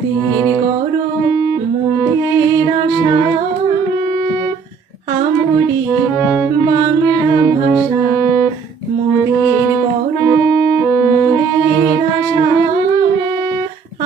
মোদের গরম মোদের আশা। আমরি বাংলা ভাষা মোদের গরম মোদের আশা।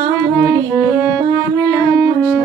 আমরি বাংলা ভাষা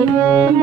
Mm-hmm.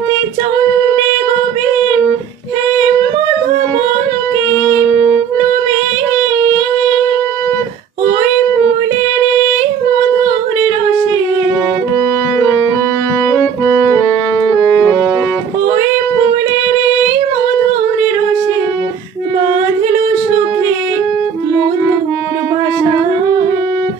れちゃう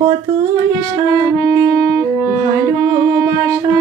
কতই শান্তি, ভালোবাসা।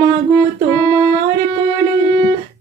মাগো, তোমার কোলে,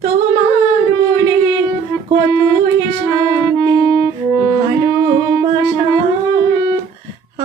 তোমার বলে কতই শান্তি, ভালোবাসা।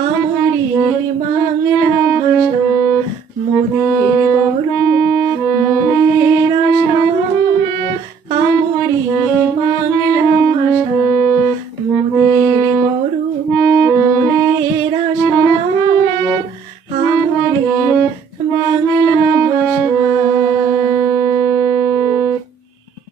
আমার বাংলা ভাষা, মোদের